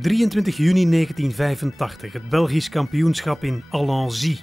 23 juni 1985, het Belgisch kampioenschap in Allenzy.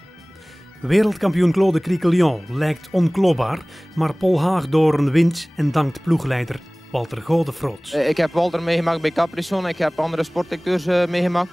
Wereldkampioen Claude Criquelion lijkt onkloopbaar, maar Paul Haagdoorn wint en dankt ploegleider Walter Godefroot. Eh, Ik heb Walter meegemaakt bij Caprison, ik heb andere sportacteurs eh, meegemaakt.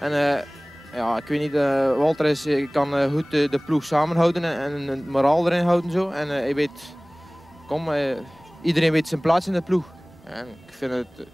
En eh, ja, ik weet niet, Walter is, kan goed de, ploeg samenhouden en, het moraal erin houden. Zo. En hij weet, kom, iedereen weet zijn plaats in de ploeg. En ik vind het,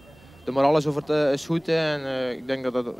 de moraal is, over het, is goed en eh, ik denk dat dat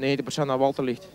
90% aan Walter ligt.